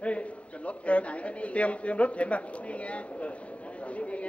เฮ้ยจะรถเอ่อไหนก็นี่เตรียมเตรียมรถเข็นป่ะนี่ไงนี่ไง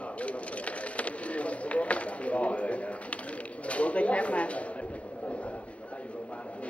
เ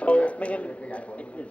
ราไม่งั้น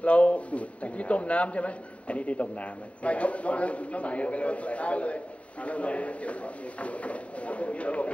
เราอยู่ที่ต้มน้ำใช่ไหมอันนี้ที่ต้มน้ำนะไปยกยกนั้นน้ำไหนไปเลยเอาเลย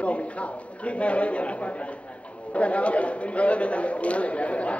ก็มีข้าวที่แม่ละเอียดเข้าไปแต่เราเราเป็นอะไรเราเป็นอะไรแล้วก็จะหา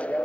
ขยะ